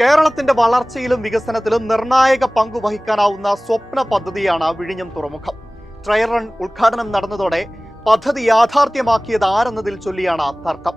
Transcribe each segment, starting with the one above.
കേരളത്തിന്റെ വളർച്ചയിലും വികസനത്തിലും നിർണായക പങ്ക് വഹിക്കാനാവുന്ന സ്വപ്ന പദ്ധതിയാണ് വിഴിഞ്ഞം തുറമുഖം. ട്രയൽ റൺ ഉദ്ഘാടനം നടന്നതോടെ പദ്ധതി യാഥാർത്ഥ്യമാക്കിയത് ആരെന്നതിൽ ചൊല്ലിയാണ് തർക്കം.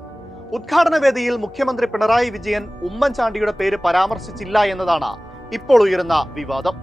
ഉദ്ഘാടന വേദിയിൽ മുഖ്യമന്ത്രി പിണറായി വിജയൻ ഉമ്മൻചാണ്ടിയുടെ പേര് പരാമർശിച്ചില്ല എന്നതാണ് ഇപ്പോൾ ഉയരുന്ന വിവാദം.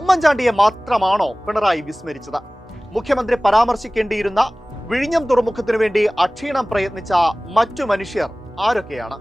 ഉമ്മൻചാണ്ടിയെ മാത്രമാണോ പിണറായി വിസ്മരിച്ചത്? മുഖ്യമന്ത്രി പരാമർശിക്കേണ്ടിയിരുന്ന വിഴിഞ്ഞം തുറമുഖത്തിനു വേണ്ടി അക്ഷീണം പ്രയത്നിച്ച മറ്റു മനുഷ്യർ ആരൊക്കെയാണ്?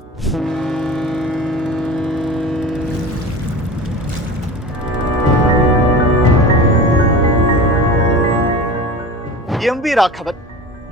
M V Raghavan.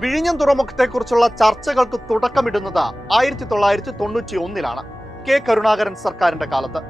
വിഴിഞ്ഞം തുറമുഖത്തെക്കുറിച്ചുള്ള ചർച്ചകൾക്ക് തുടക്കമിടുന്നത് ആയിരത്തി തൊള്ളായിരത്തി തൊണ്ണൂറ്റി ഒന്നിലാണ് കെ കരുണാകരൻ സർക്കാരിന്റെ കാലത്ത്.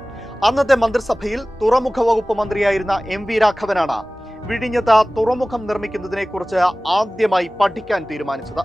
അന്നത്തെ മന്ത്രിസഭയിൽ തുറമുഖ വകുപ്പ് മന്ത്രിയായിരുന്ന എം വി രാഘവനാണ് വിഴിഞ്ഞത തുറമുഖം നിർമ്മിക്കുന്നതിനെ കുറിച്ച് ആദ്യമായി പഠിക്കാൻ തീരുമാനിച്ചത്.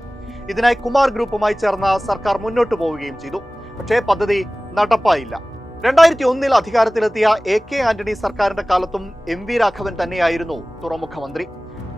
ഇതിനായി കുമാർ ഗ്രൂപ്പുമായി ചേർന്ന സർക്കാർ മുന്നോട്ടു പോവുകയും ചെയ്തു. പക്ഷേ പദ്ധതി നടപ്പായില്ല. രണ്ടായിരത്തി ഒന്നിൽ അധികാരത്തിലെത്തിയ എ കെ ആന്റണി സർക്കാരിന്റെ കാലത്തും എം വി രാഘവൻ തന്നെയായിരുന്നു തുറമുഖ മന്ത്രി.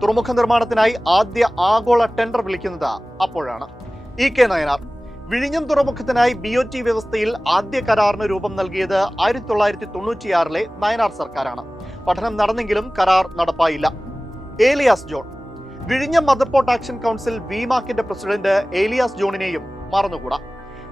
തുറമുഖ നിർമ്മാണത്തിനായി ആദ്യ ആഗോള ടെൻഡർ വിളിക്കുന്നത് അപ്പോഴാണ്. ഇ കെ നയനാർ വിഴിഞ്ഞം തുറമുഖത്തിനായി ബി ഒ ടി വ്യവസ്ഥയിൽ ആദ്യ കരാറിന് രൂപം നൽകിയത് ആയിരത്തി തൊള്ളായിരത്തി തൊണ്ണൂറ്റിയാറിലെ നയനാർ സർക്കാരാണ്. പഠനം നടന്നെങ്കിലും കരാർ നടപ്പായില്ല. ഏലിയാസ് ജോൺ വിഴിഞ്ഞം മദർപോർട്ട് ആക്ഷൻ കൗൺസിൽ വിമാക്കിന്റെ പ്രസിഡന്റ് ഏലിയാസ് ജോണിനെയും മറന്നുകൂടാ.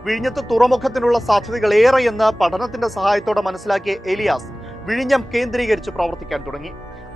വിഴിഞ്ഞത്ത് തുറമുഖത്തിനുള്ള സാധ്യതകൾ ഏറെയെന്ന് പഠനത്തിന്റെ സഹായത്തോടെ മനസ്സിലാക്കിയ ഏലിയാസ് വിഴിഞ്ഞം കേന്ദ്രീകരിച്ച് പ്രവർത്തിക്കാൻ തുടങ്ങി.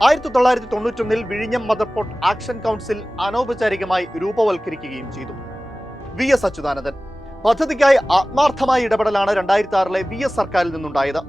ആയിരത്തി തൊള്ളായിരത്തി തൊണ്ണൂറ്റൊന്നിൽ വിഴിഞ്ഞം മദർപോർട്ട് ആക്ഷൻ കൗൺസിൽ അനൗപചാരികമായി രൂപവൽക്കരിക്കുകയും ചെയ്തു. V S Achuthanandan. പദ്ധതിക്കായി ആത്മാർത്ഥമായ ഇടപെടലാണ് രണ്ടായിരത്തി ആറിലെ വി എസ് സർക്കാരിൽ നിന്നുണ്ടായത്.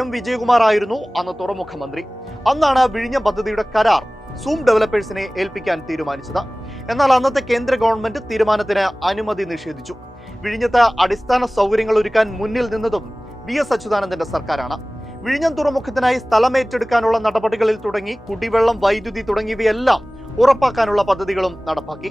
എം വിജയകുമാർ ആയിരുന്നു അന്ന് തുറമുഖമന്ത്രി. അന്നാണ് വിഴിഞ്ഞം പദ്ധതിയുടെ കരാർ സൂം ഡെവലപ്പേഴ്സിനെ ഏൽപ്പിക്കാൻ തീരുമാനിച്ചത്. എന്നാൽ അന്നത്തെ കേന്ദ്ര ഗവൺമെന്റ് തീരുമാനത്തിന് അനുമതി നിഷേധിച്ചു. വിഴിഞ്ഞത്ത് അടിസ്ഥാന സൗകര്യങ്ങൾ ഒരുക്കാൻ മുന്നിൽ നിന്നതും വി എസ് അച്യുതാനന്ദന്റെ സർക്കാരാണ്. വിഴിഞ്ഞം തുറമുഖത്തിനായി സ്ഥലം ഏറ്റെടുക്കാനുള്ള നടപടികളിൽ തുടങ്ങി കുടിവെള്ളം വൈദ്യുതി തുടങ്ങിയവയെല്ലാം ഉറപ്പാക്കാനുള്ള പദ്ധതികളും നടപ്പാക്കി.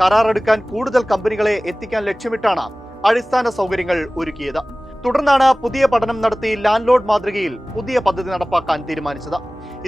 കരാറെടുക്കാൻ കൂടുതൽ കമ്പനികളെ എത്തിക്കാൻ ലക്ഷ്യമിട്ടാണ് അടിസ്ഥാന സൗകര്യങ്ങൾ ഒരുക്കിയത്. തുടർന്നാണ് പുതിയ പഠനം നടത്തി ലാൻഡ് ലോഡ് മാതൃകയിൽ പുതിയ പദ്ധതി നടപ്പാക്കാൻ തീരുമാനിച്ചത്.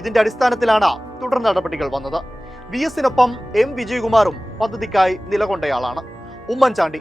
ഇതിന്റെ അടിസ്ഥാനത്തിലാണ് തുടർ നടപടികൾ വന്നത്. വി എസിനൊപ്പം എം വിജയകുമാറും പദ്ധതിക്കായി നിലകൊണ്ടയാളാണ്. ഉമ്മൻചാണ്ടി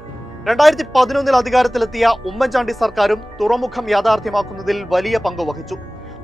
രണ്ടായിരത്തി പതിനൊന്നിൽ അധികാരത്തിലെത്തിയ ഉമ്മൻചാണ്ടി സർക്കാരും തുറമുഖം യാഥാർത്ഥ്യമാക്കുന്നതിൽ വലിയ പങ്ക് വഹിച്ചു.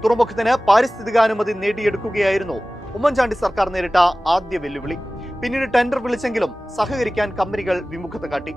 തുറമുഖത്തിന് പാരിസ്ഥിതികാനുമതി നേടിയെടുക്കുകയായിരുന്നു ഉമ്മൻചാണ്ടി സർക്കാർ നേരിട്ട ആദ്യ വെല്ലുവിളി. പിന്നീട് ടെൻഡർ വിളിച്ചെങ്കിലും സഹകരിക്കാൻ കമ്പനികൾ വിമുഖത കാട്ടി.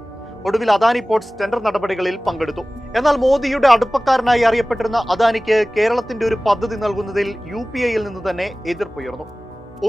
ഒടുവിൽ അദാനി പോർട്സ് ടെൻഡർ നടപടികളിൽ പങ്കെടുത്തു. എന്നാൽ മോദിയുടെ അടുപ്പക്കാരനായി അറിയപ്പെട്ടിരുന്ന അദാനിക്ക് കേരളത്തിന്റെ ഒരു പദ്ധതി നൽകുന്നതിൽ യു പി ഐയിൽ നിന്ന് തന്നെ എതിർപ്പുയർന്നു.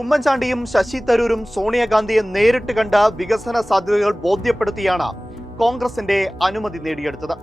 ഉമ്മൻചാണ്ടിയും ശശി തരൂരും സോണിയാഗാന്ധിയെ നേരിട്ട് കണ്ട വികസന സാധ്യതകൾ ബോധ്യപ്പെടുത്തിയാണ് കോൺഗ്രസിന്റെ അനുമതി നേടിയെടുത്തത്.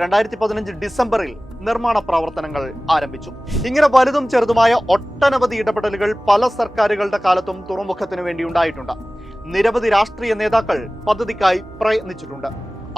രണ്ടായിരത്തി പതിനഞ്ച് ഡിസംബറിൽ നിർമ്മാണ പ്രവർത്തനങ്ങൾ ആരംഭിച്ചു. ഇങ്ങനെ വലുതും ചെറുതുമായ ഒട്ടനവധി ഇടപെടലുകൾ പല സർക്കാരുകളുടെ കാലത്തും തുറമുഖത്തിന് വേണ്ടി ഉണ്ടായിട്ടുണ്ട്. നിരവധി രാഷ്ട്രീയ നേതാക്കൾ പദ്ധതിക്കായി പ്രയത്നിച്ചിട്ടുണ്ട്.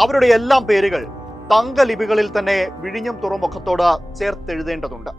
അവരുടെ എല്ലാം പേരുകൾ തങ്കലിപികളിൽ തന്നെ വിഴിഞ്ഞം തുറമുഖത്തോട് ചേർത്തെഴുതേണ്ടതുണ്ട്.